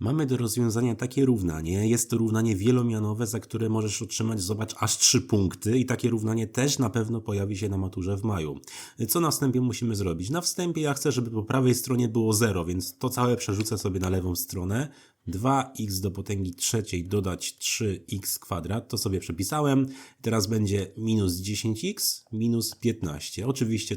Mamy do rozwiązania takie równanie. Jest to równanie wielomianowe, za które możesz otrzymać, zobacz, aż 3 punkty i takie równanie też na pewno pojawi się na maturze w maju. Co na wstępie musimy zrobić? Na wstępie ja chcę, żeby po prawej stronie było 0, więc to całe przerzucę sobie na lewą stronę. 2x do potęgi trzeciej dodać 3x kwadrat, to sobie przepisałem. Teraz będzie minus 10x minus 15. Oczywiście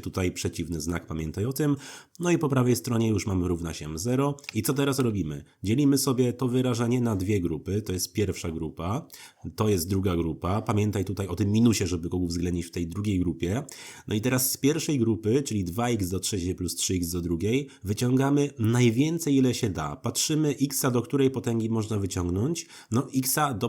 tutaj przeciwny znak, pamiętaj o tym. No i po prawej stronie już mamy równa się 0. I co teraz robimy? Dzielimy sobie to wyrażenie na dwie grupy. To jest pierwsza grupa, to jest druga grupa. Pamiętaj tutaj o tym minusie, żeby go uwzględnić w tej drugiej grupie. No i teraz z pierwszej grupy, czyli 2x do trzeciej plus 3x do drugiej, wyciągamy najwięcej ile się da. Patrzymy x do której potęgi można wyciągnąć? No x do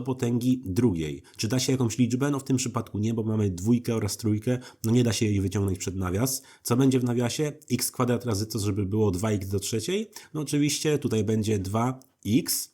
potęgi drugiej. Czy da się jakąś liczbę? No w tym przypadku nie, bo mamy dwójkę oraz trójkę. No nie da się jej wyciągnąć przed nawias. Co będzie w nawiasie? x kwadrat razy to, żeby było 2x do trzeciej. No oczywiście tutaj będzie 2x,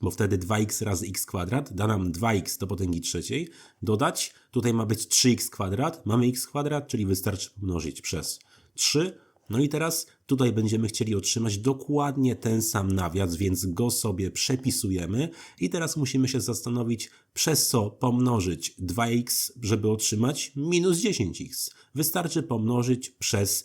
bo wtedy 2x razy x kwadrat da nam 2x do potęgi trzeciej. Dodać, tutaj ma być 3x kwadrat, mamy x kwadrat, czyli wystarczy pomnożyć przez 3. No i teraz tutaj będziemy chcieli otrzymać dokładnie ten sam nawias, więc go sobie przepisujemy. I teraz musimy się zastanowić, przez co pomnożyć 2x, żeby otrzymać minus 10x. Wystarczy pomnożyć przez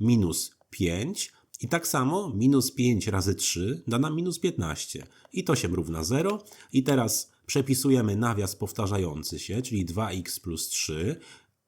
minus 5. I tak samo minus 5 razy 3 da nam minus 15. I to się równa 0. I teraz przepisujemy nawias powtarzający się, czyli 2x plus 3.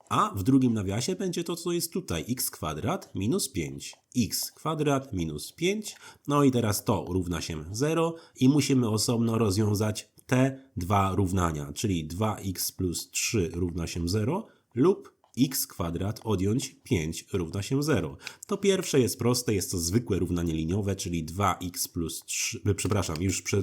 A w drugim nawiasie będzie to, co jest tutaj, x kwadrat minus 5. x kwadrat minus 5. No i teraz to równa się 0 i musimy osobno rozwiązać te dwa równania, czyli 2x plus 3 równa się 0 lub x kwadrat odjąć 5 równa się 0. To pierwsze jest proste, jest to zwykłe równanie liniowe, czyli 2x plus 3, przepraszam, już prze-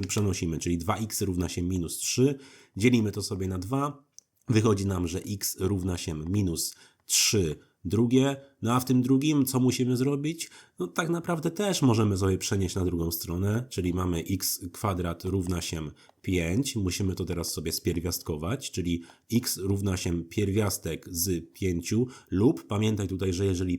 przenosimy, czyli 2x równa się minus 3, dzielimy to sobie na 2, Wychodzi nam, że x równa się minus 3 drugie. No a w tym drugim co musimy zrobić? No tak naprawdę też możemy sobie przenieść na drugą stronę, czyli mamy x kwadrat równa się 5. Musimy to teraz sobie spierwiastkować, czyli x równa się pierwiastek z 5 lub pamiętaj tutaj, że jeżeli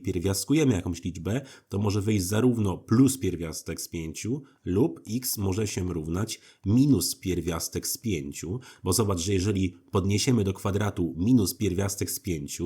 pierwiastkujemy jakąś liczbę, to może wyjść zarówno plus pierwiastek z 5 lub x może się równać minus pierwiastek z 5, bo zobacz, że jeżeli podniesiemy do kwadratu minus pierwiastek z 5,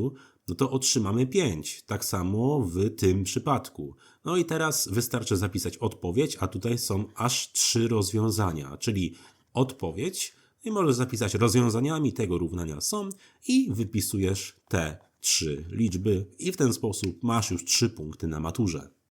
no to otrzymamy 5. Tak samo w tym przypadku. No i teraz wystarczy zapisać odpowiedź, a tutaj są aż trzy rozwiązania, czyli odpowiedź i możesz zapisać rozwiązaniami tego równania są i wypisujesz te trzy liczby i w ten sposób masz już trzy punkty na maturze.